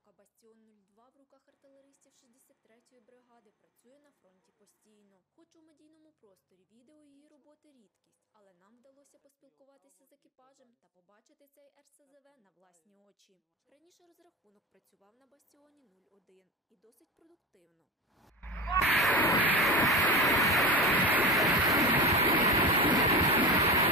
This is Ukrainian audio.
Ставка Бастіон 02 в руках артилеристів 63-ї бригади працює на фронті постійно. Хоч у медійному просторі відео її роботи рідкість, але нам вдалося поспілкуватися з екіпажем та побачити цей РСЗВ на власні очі. Раніше розрахунок працював на Бастіоні 01 і досить продуктивно.